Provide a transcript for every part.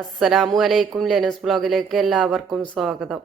അസ്സലാമു അലൈക്കും ലെനസ് ബ്ലോഗിലേക്ക് എല്ലാവർക്കും സ്വാഗതം.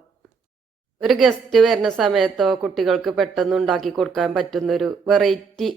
ഒരു ഗസ്റ്റ് വരുന്ന സമയത്തോ കുട്ടികൾക്ക് പെട്ടെന്ന് ഉണ്ടാക്കി കൊടുക്കാൻ പറ്റുന്നൊരു വെറൈറ്റി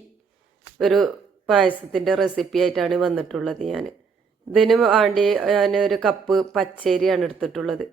ഒരു പായസത്തിന്റെ റെസിപ്പി ആയിട്ടാണ് വന്നിട്ടുള്ളത് ഞാൻ ഇതിന് വേണ്ടി ഞാൻ ഒരു കപ്പ് പച്ചരിയാണ് എടുത്തിട്ടുള്ളത്.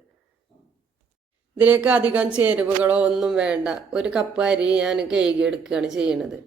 ഇതിലേക്ക് അധികം ചേരുവകളോ ഒന്നും വേണ്ട. ഒരു കപ്പ് അരി ഞാൻ കഴുകി എടുക്കുകയാണ് ചെയ്യണത്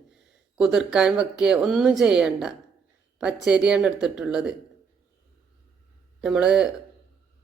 കുതിർക്കാൻ വെക്കുക ഒന്നും ചെയ്യണ്ട. പച്ചരിയാണ് എടുത്തിട്ടുള്ളത്. നമ്മൾ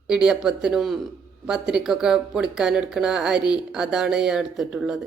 ഇടിയപ്പത്തിനും പത്തിരിക്കൊക്കെ പൊടിക്കാനെടുക്കണ അരി അതാണ് ഞാൻ എടുത്തിട്ടുള്ളത്.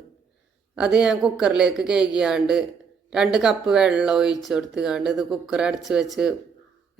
അത് ഞാൻ കുക്കറിലേക്ക് കഴുകിയാണ്ട് രണ്ട് കപ്പ് വെള്ളം ഒഴിച്ചു കൊടുത്തുകൊണ്ട് ഇത് കുക്കർ അടച്ച് വെച്ച്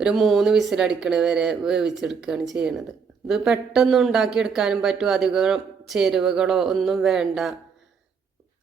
ഒരു മൂന്ന് വിസിലടിക്കണ വരെ വേവിച്ചെടുക്കുകയാണ് ചെയ്യണത്. ഇത് പെട്ടെന്ന് ഉണ്ടാക്കിയെടുക്കാനും പറ്റും. അധികം ചേരുവകളോ ഒന്നും വേണ്ട.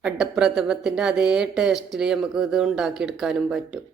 അഡപ്രഥമത്തിന്റെ അതേ ടേസ്റ്റിൽ നമുക്ക് ഇത് ഉണ്ടാക്കിയെടുക്കാനും പറ്റും.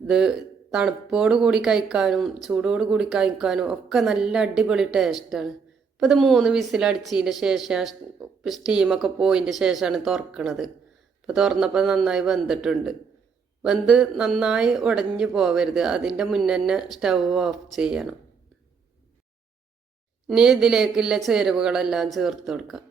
ഇത് തണുപ്പോട് കൂടി കഴിക്കാനും ചൂടോട് കൂടി കഴിക്കാനും ഒക്കെ നല്ല അടിപൊളി ടേസ്റ്റാണ്. അപ്പോൾ ഇത് മൂന്ന് വിസിലടിച്ചതിന് ശേഷം സ്റ്റീമൊക്കെ പോയതിന്റെ ശേഷമാണ് തുറക്കണത്. അപ്പോൾ തുറന്നപ്പോൾ നന്നായി വെന്തിട്ടുണ്ട്. വെന്ത് നന്നായി ഉടഞ്ഞു പോവരുത്. അതിന്റെ മുന്നേ തന്നെ ഓഫ് ചെയ്യണം. ഇനി ഇതിലേക്കുള്ള ചേരുവകളെല്ലാം ചേർത്ത് കൊടുക്കാം.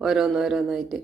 ഓരോന്നോരോന്നായിട്ട്.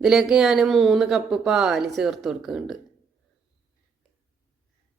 ഇതിലേക്ക് ഞാൻ മൂന്ന് കപ്പ് പാൽ ചേർത്ത് കൊടുക്കുന്നുണ്ട്.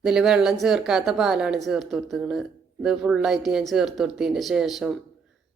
ഇതിൽ വെള്ളം ചേർക്കാത്ത പാലാണ് ചേർത്ത് കൊടുത്തിരിക്കുന്നത് ഇത് ഫുള്ളായിട്ട് ഞാൻ ചേർത്ത് കൊടുത്തതിന്റെ ശേഷം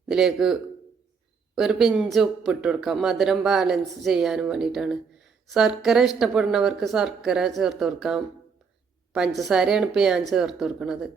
ഇതിലേക്ക് ഒരു പിഞ്ച് ഉപ്പിട്ട് കൊടുക്കാം. മധുരം ബാലൻസ് ചെയ്യാനും വേണ്ടിയിട്ടാണ്. ശർക്കര ഇഷ്ടപ്പെടുന്നവർക്ക് ശർക്കര ചേർത്ത് കൊടുക്കാം. പഞ്ചസാരയാണ് ഇപ്പോൾ ഞാൻ ചേർത്ത് കൊടുക്കുന്നത്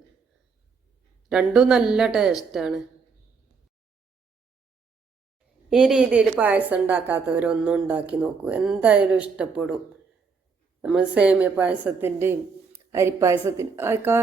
രണ്ടും നല്ല ടേസ്റ്റാണ് ഈ രീതിയിൽ പായസം ഉണ്ടാക്കാത്തവരൊന്നും ഉണ്ടാക്കി നോക്കൂ. എന്തായാലും ഇഷ്ടപ്പെടും. നമ്മൾ സേമിയ പായസത്തിന്റെയും അരിപ്പായസത്തിന്. അതൊക്കെ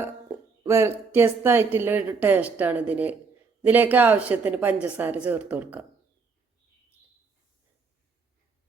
വ്യത്യസ്തമായിട്ടുള്ള ഒരു ടേസ്റ്റാണ് ഇതിന്. ഇതിലേക്ക് ആവശ്യത്തിന് പഞ്ചസാര ചേർത്ത് കൊടുക്കാം.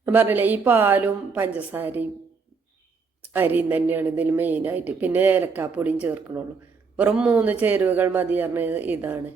പറഞ്ഞില്ലേ ഈ പാലും പഞ്ചസാരയും അരിയും തന്നെയാണ് ഇതിൽ മെയിനായിട്ട്. പിന്നെ ഏലക്കാപ്പൊടിയും ചേർക്കണുള്ളൂ. വെറും മൂന്ന് ചേരുവകൾ മതി പറഞ്ഞത് ഇതാണ്.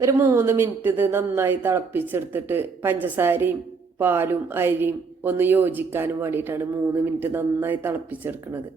ഒരു മൂന്ന് മിനിറ്റ് ഇത് നന്നായി തിളപ്പിച്ചെടുത്തിട്ട് പഞ്ചസാരയും പാലും അരിയും ഒന്ന് യോജിക്കാനും വേണ്ടിയിട്ടാണ് മൂന്ന് മിനിറ്റ് നന്നായി തിളപ്പിച്ചെടുക്കുന്നത്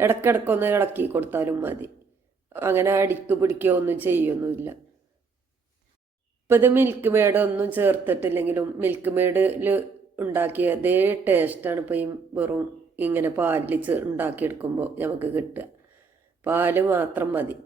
ഇടക്കിടക്കൊന്ന് ഇളക്കി കൊടുത്താലും മതി. അങ്ങനെ അടിക്ക് പിടിക്കുകയോ ഒന്നും ചെയ്യൊന്നുമില്ല. ഇപ്പം ഇത് മിൽക്ക് മേഡ് ഒന്നും ചേർത്തിട്ടില്ലെങ്കിലും മിൽക്ക് മേഡിൽ ഉണ്ടാക്കിയ അതേ ടേസ്റ്റാണ് ഇപ്പോൾ ഈ വെറും ഇങ്ങനെ പാലിൽ ഉണ്ടാക്കിയെടുക്കുമ്പോൾ നമുക്ക് കിട്ടുക. പാൽ മാത്രം മതി.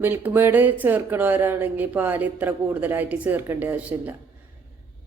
മിൽക്ക് മേഡ് ചേർക്കണവരാണെങ്കിൽ പാൽ ഇത്ര കൂടുതലായിട്ട് ചേർക്കേണ്ട ആവശ്യമില്ല.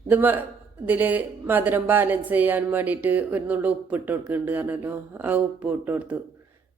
ഇത് ഇതിൽ മധുരം ബാലൻസ് ചെയ്യാൻ വേണ്ടിയിട്ട് ഒരു നുള്ളു ഉപ്പ് ഇട്ട് കൊടുക്കുന്നുണ്ട് പറഞ്ഞല്ലോ. ആ ഉപ്പ് ഇട്ട് കൊടുത്തു.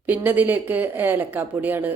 പിന്നെ ഇതിലേക്ക് ഏലക്കാപ്പൊടിയാണ്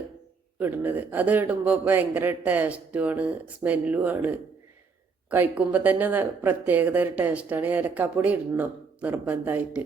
ഇടുന്നത്. അത് ഇടുമ്പോൾ ഭയങ്കര ടേസ്റ്റുമാണ് സ്മെല്ലുമാണ് കഴിക്കുമ്പോൾ തന്നെ പ്രത്യേകത ഒരു ടേസ്റ്റാണ് ഏലക്കാപ്പൊടി ഇടണം നിർബന്ധമായിട്ട്.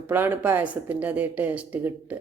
അപ്പോഴാണ് പായസത്തിന്റെ അതേ ടേസ്റ്റ് കിട്ടുക.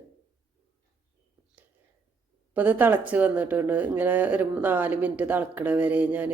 അപ്പോൾ ഇത് തിളച്ച് വന്നിട്ടുണ്ട്. ഇങ്ങനെ ഒരു നാല് മിനിറ്റ് തിളക്കണ വരെ ഞാൻ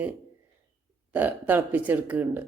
തിളപ്പിച്ചെടുക്കുന്നുണ്ട്.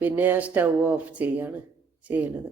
പിന്നെ ആ സ്റ്റൗ ഓഫ് ചെയ്യാണ് ചെയ്യണത്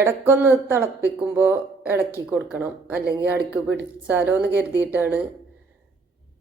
ഇടക്കൊന്ന് തിളപ്പിക്കുമ്പോൾ ഇളക്കി കൊടുക്കണം. അല്ലെങ്കിൽ അടുക്ക് പിടിച്ചാലോ എന്ന് കരുതിയിട്ടാണ്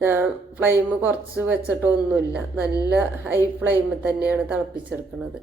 ഞാൻ ഫ്ലെയിം കുറച്ച് വെച്ചിട്ടൊന്നുമില്ല നല്ല ഹൈ ഫ്ലെയിമിൽ തന്നെയാണ് തിളപ്പിച്ചെടുക്കുന്നത്.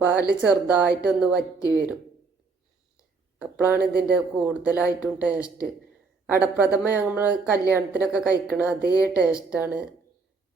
പാൽ ചെറുതായിട്ടൊന്ന് വറ്റി വരും. അപ്പോഴാണ് ഇതിന്റെ കൂടുതലായിട്ടും ടേസ്റ്റ് അടപ്രഥമ നമ്മൾ കല്യാണത്തിനൊക്കെ കഴിക്കണ അതേ ടേസ്റ്റാണ്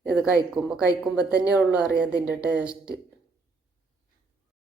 ഇത് കഴിക്കുമ്പോൾ കഴിക്കുമ്പോൾ തന്നെ ഉള്ളൂ അറിയാം ഇതിന്റെ ടേസ്റ്റ്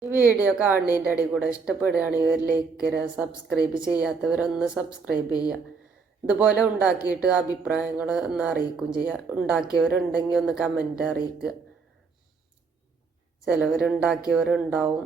ഈ വീഡിയോ കാണുന്നതിന്റെ അടി കൂടെ ഇഷ്ടപ്പെടുകയാണെങ്കിൽ ഒരു ലൈക്ക് തരിക സബ്സ്ക്രൈബ് ചെയ്യാത്തവരൊന്ന് സബ്സ്ക്രൈബ് ചെയ്യുക. ഇതുപോലെ ഉണ്ടാക്കിയിട്ട് അഭിപ്രായങ്ങൾ ഒന്ന് അറിയിക്കും ചെയ്യുക. ഉണ്ടാക്കിയവരുണ്ടെങ്കിൽ ഒന്ന് കമന്റ് അറിയിക്കുക. ചിലവരുണ്ടാക്കിയവരുണ്ടാവും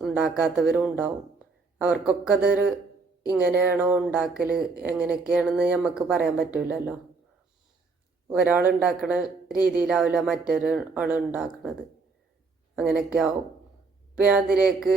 ഉണ്ടാക്കാത്തവരും ഉണ്ടാവും. അവർക്കൊക്കെ അതൊരു ഇങ്ങനെയാണോ ഉണ്ടാക്കൽ എങ്ങനെയൊക്കെയാണെന്ന് നമുക്ക് പറയാൻ പറ്റില്ലല്ലോ ഒരാൾ ഉണ്ടാക്കുന്ന രീതിയിലാവില്ല മറ്റൊരു ആൾ ഉണ്ടാക്കുന്നത് അങ്ങനെയൊക്കെ ആവും ഇപ്പം അതിലേക്ക്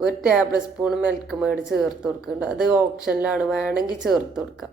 ഒരു ടേബിൾ സ്പൂൺ മിൽക്ക് മേഡ് ചേർത്ത് കൊടുക്കുന്നുണ്ട്. അത് ഓപ്ഷനിലാണ് വേണമെങ്കിൽ ചേർത്ത് കൊടുക്കാം.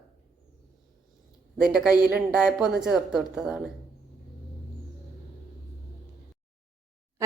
ഇതിന്റെ കയ്യിലുണ്ടായപ്പോൾ ഒന്ന് ചേർത്ത് കൊടുത്തതാണ്.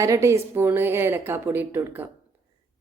അര ടീസ്പൂണ് ഏലക്കാപ്പൊടി ഇട്ട് കൊടുക്കാം.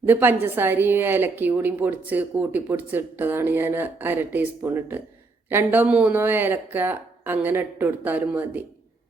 ഇത് പഞ്ചസാരയും ഏലക്കയും കൂടിയും പൊടിച്ച് കൂട്ടി പൊടിച്ചിട്ടതാണ് ഞാൻ അര ടീസ്പൂൺ ഇട്ട്. രണ്ടോ മൂന്നോ ഏലക്ക അങ്ങനെ ഇട്ട് കൊടുത്താലും മതി.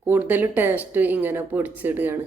കൂടുതൽ ടേസ്റ്റ് ഇങ്ങനെ പൊടിച്ചിടുകയാണ്.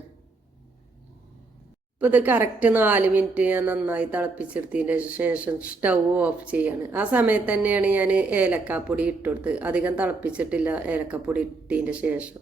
ഇപ്പോൾ ഇത് കറക്റ്റ് നാല് മിനിറ്റ് ഞാൻ നന്നായി തിളപ്പിച്ചെടുത്തതിന് ശേഷം സ്റ്റൗ ഓഫ് ചെയ്യാണ്. ആ സമയത്ത് തന്നെയാണ് ഞാൻ ഏലക്കാപ്പൊടി ഇട്ട് കൊടുത്ത്. അധികം തിളപ്പിച്ചിട്ടില്ല ഏലക്കാപ്പൊടി ഇട്ടതിന്റെ ശേഷം.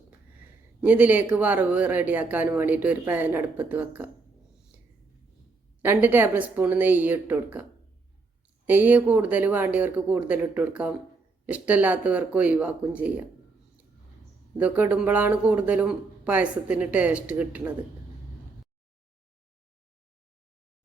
ഇനി ഇതിലേക്ക് വറവ് റെഡിയാക്കാൻ വേണ്ടിയിട്ട് ഒരു പാൻ അടുപ്പത്ത് വെക്കാം. രണ്ട് ടേബിൾ സ്പൂൺ നെയ്യ് ഇട്ട് കൊടുക്കാം. നെയ്യ് കൂടുതൽ വേണ്ടിയവർക്ക് കൂടുതൽ ഇട്ട് കൊടുക്കാം. ഇഷ്ടമില്ലാത്തവർക്ക് ഒഴിവാക്കും ചെയ്യാം. ഇതൊക്കെ ഇടുമ്പോഴാണ് കൂടുതലും പായസത്തിന് ടേസ്റ്റ് കിട്ടുന്നത്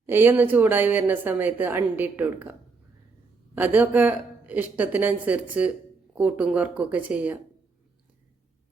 നെയ്യൊന്ന് ചൂടായി വരുന്ന സമയത്ത് അണ്ടി ഇട്ട് കൊടുക്കാം. അതൊക്കെ ഇഷ്ടത്തിനനുസരിച്ച് കൂട്ടും കുറക്കൊക്കെ ചെയ്യാം.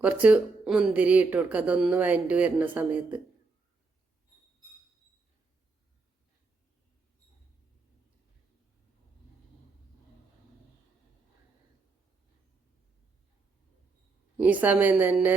കുറച്ച് മുന്തിരി ഇട്ട് കൊടുക്കുക അതൊന്ന് വഴണ്ട് വരുന്ന സമയത്ത്. ഈ സമയം തന്നെ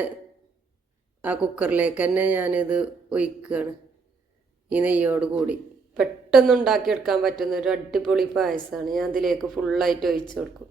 ആ കുക്കറിലേക്ക് തന്നെ ഞാനിത് ഒഴിക്കുകയാണ് ഈ നെയ്യോട് കൂടി. പെട്ടെന്ന് ഉണ്ടാക്കിയെടുക്കാൻ പറ്റുന്ന ഒരു അടിപൊളി പായസമാണ് ഞാൻ അതിലേക്ക് ഫുള്ളായിട്ട് ഒഴിച്ചു കൊടുക്കും.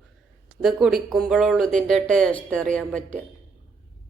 ഇത് കുടിക്കുമ്പോഴുള്ളൂ ഇതിന്റെ ടേസ്റ്റ് അറിയാൻ പറ്റുക.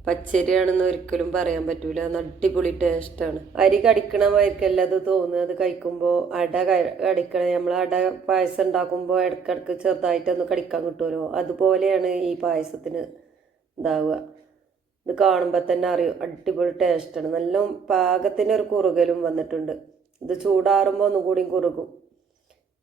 പച്ചരിയാണെന്ന് ഒരിക്കലും പറയാൻ പറ്റൂല. അടിപൊളി ടേസ്റ്റാണ് അരി കടിക്കണമായിരിക്കല്ല അത് തോന്നുന്നത് അത് കഴിക്കുമ്പോൾ അട കടിക്കണ നമ്മൾ അട പായസം ഉണ്ടാക്കുമ്പോൾ ഇടക്കിടക്ക് ചെറുതായിട്ടൊന്ന് കടിക്കാൻ കിട്ടുമല്ലോ? അതുപോലെയാണ് ഈ പായസത്തിന് ഇതാവുക. ഇത് കാണുമ്പോൾ തന്നെ അറിയും. അടിപൊളി ടേസ്റ്റാണ് നല്ല പാകത്തിന് ഒരു കുറുകലും വന്നിട്ടുണ്ട്. ഇത് ചൂടാറുമ്പോൾ ഒന്നുകൂടി കുറുകും.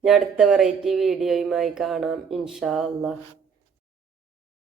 ഞാൻ അടുത്ത വെറൈറ്റി വീഡിയോയുമായി കാണാം. ഇൻഷാ അല്ലാ